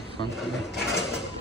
funky.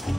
And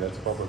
that's probably